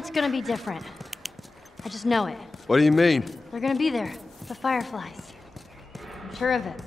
it's gonna be different. I just know it. What do you mean? They're gonna be there. The Fireflies. I'm sure of it.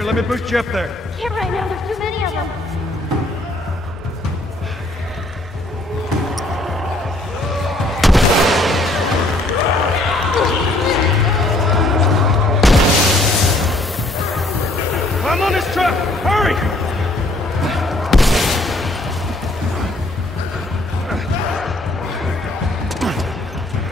Here, let me boost you up there.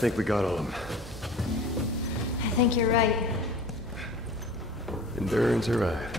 Think we got all of them. I think you're right. Endurance arrived.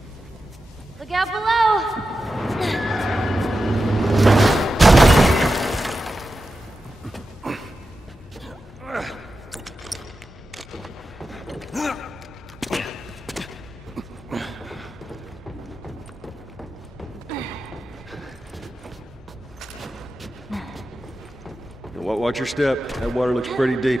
Watch your step. That water looks pretty deep.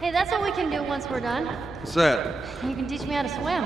Hey, that's what we can do once we're done. What's that? You can teach me how to swim.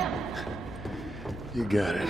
You got it.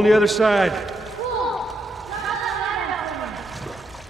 On the other side.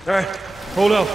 All right, hold up.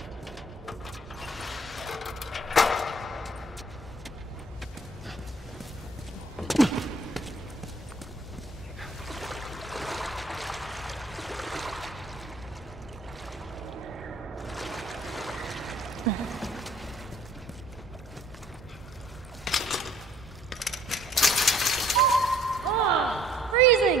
Freezing!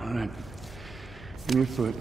All right. Give me your foot.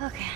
Okay.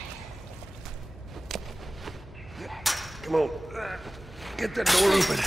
Come on. Get that door open.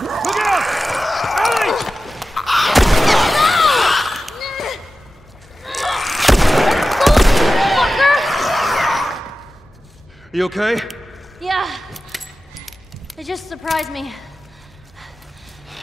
Look out! Ellie! You okay? Yeah. It just surprised me.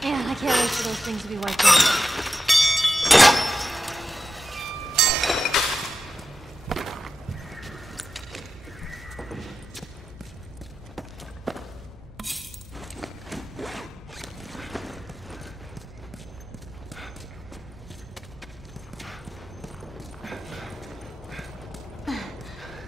Man, I can't wait for those things to be wiped out.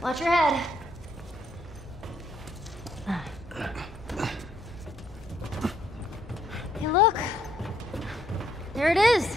Watch your head. Hey, look. There it is.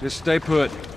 Just stay put.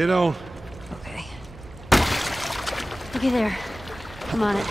Get. Okay. Okay, there. I'm on it.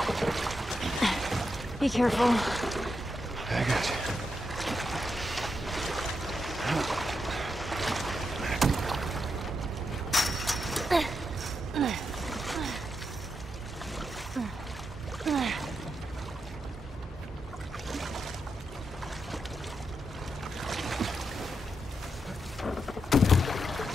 Be careful.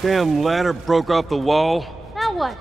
Damn ladder broke off the wall. Now what?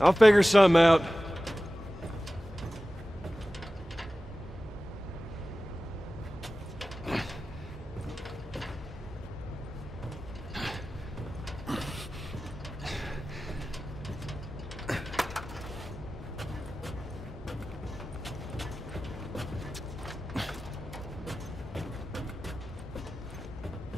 I'll figure something out.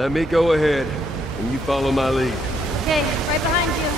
Let me go ahead, and you follow my lead. Okay, right behind you.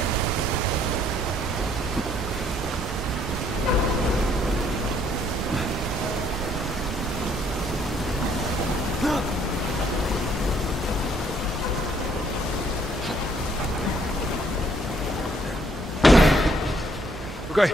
Okay,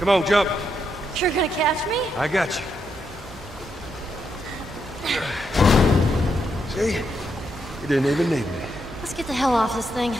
come on, jump. You're gonna catch me? I got you. See? You didn't even need me. Let's get the hell off this thing.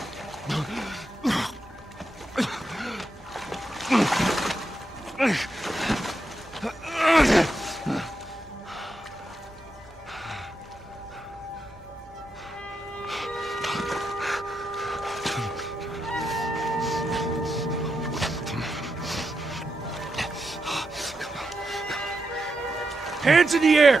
Hands in the air!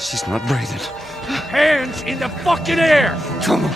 She's not breathing. Hands in the fucking air! Come on.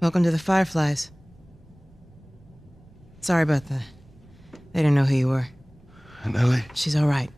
Welcome to the Fireflies. Sorry about that. They didn't know who you were. And Ellie? She's all right.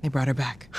They brought her back.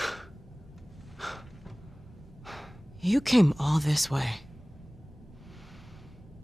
You came all this way.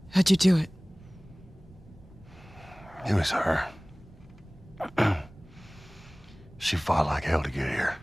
How'd you do it? It was her. she fought like hell to get here.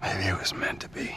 Maybe it was meant to be.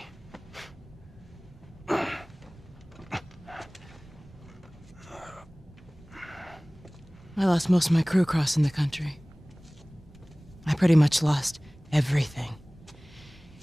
I lost most of my crew crossing the country. I pretty much lost everything.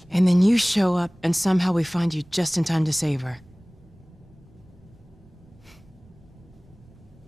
And then you show up, and somehow we find you just in time to save her.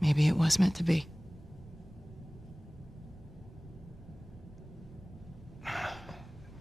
Maybe it was meant to be.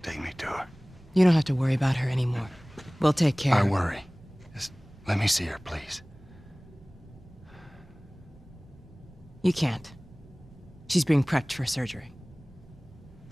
Take me to her. You don't have to worry about her anymore. We'll take care I of her. I worry. Just let me see her, please. You can't. She's being prepped for surgery.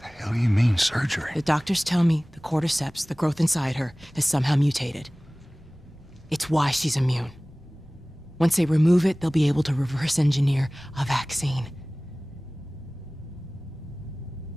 The hell do you mean surgery? The doctors tell me the cordyceps, the growth inside her, has somehow mutated. It's why she's immune. Once they remove it, they'll be able to reverse engineer a vaccine.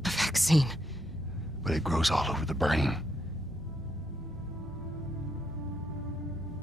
A vaccine. But it grows all over the brain.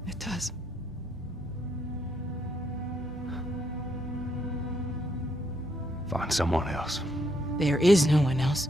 It does. Find someone else. There is no one else.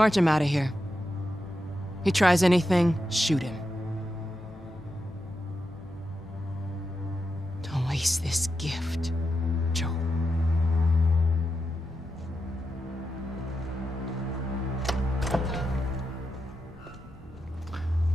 March him out of here. He tries anything, shoot him. Don't waste this gift, Joel.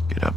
Get up.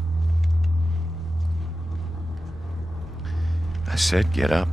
I said get up.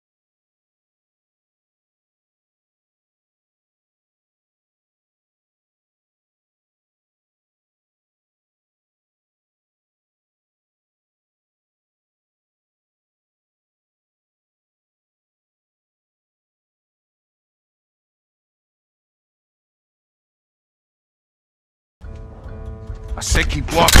I said keep walking.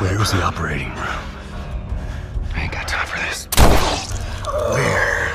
Where was the operating room? I ain't got time for this. Where?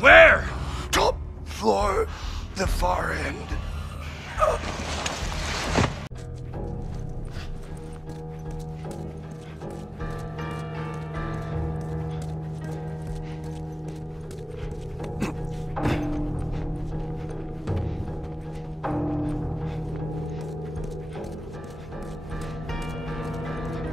Where? Top floor, the far end.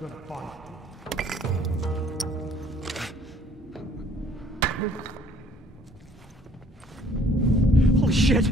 gonna find you. Holy shit!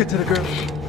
it to the girl.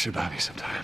should buy me sometime.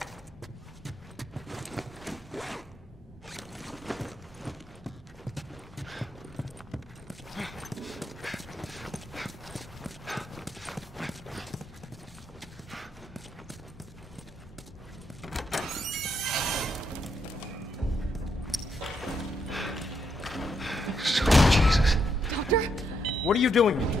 Are you doing?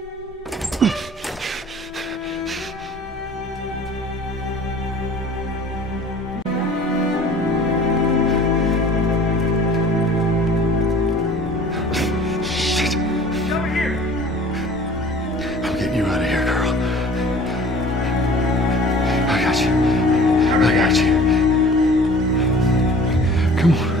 Come on.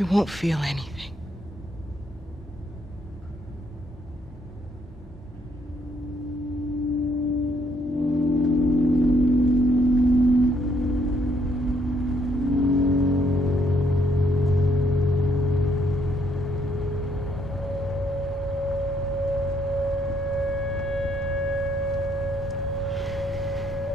She won't feel anything.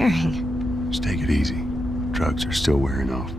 Wearing? Just take it easy. Drugs are still wearing off.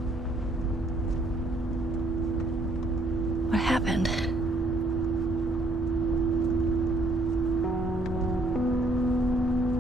What happened?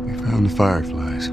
We found the fireflies.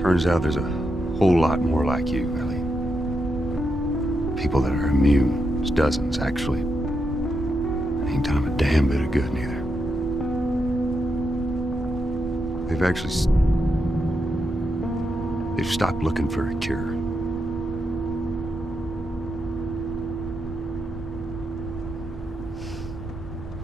Turns out there's a whole lot more like you, Ellie. People that are immune. There's dozens, actually. Damn bit of good, neither. They've actually... They've stopped looking for a cure.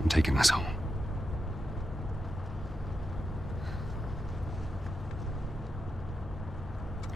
I'm taking us home.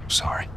I'm sorry.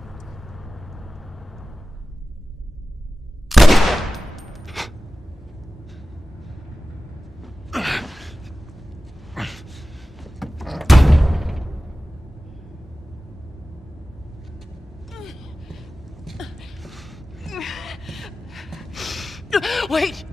Wait!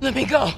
Let me go!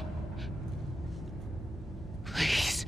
Please.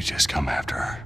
You just come after her.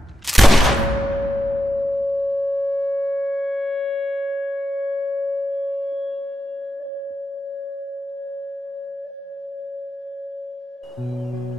Well.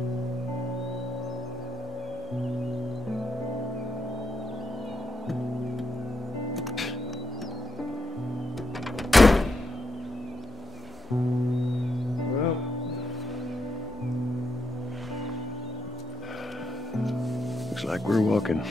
We're walking.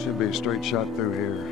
Should be a straight shot through here.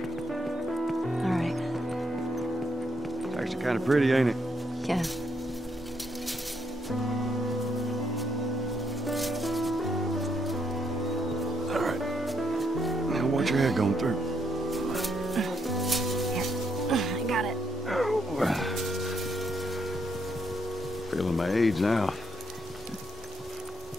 All right. Actually kind of pretty, ain't it? Yeah. All right. Now watch your head going through. Feeling my age now.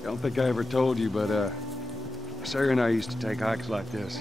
I Don't think I ever told you, but uh, Sarah and I used to take hikes like this.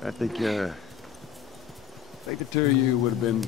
I think uh, I think the two of you would have been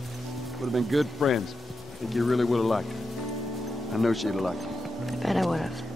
would have been good friends. I think you really would have liked her. I know she'd have liked you. I bet I would have.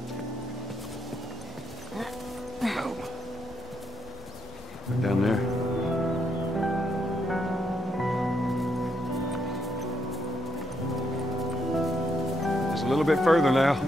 Further now.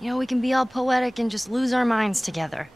You know, we can be all poetic and just lose our minds together.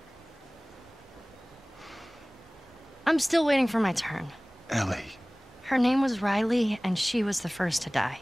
I'm still waiting for my turn. Ellie. Her name was Riley, and she was the first to die.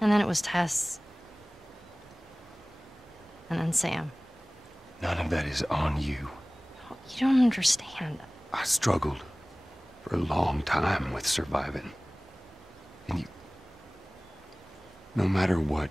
And then it was Tess. And then Sam. None of that is on you. You don't understand. I struggled for a long time with surviving. And you. No matter what,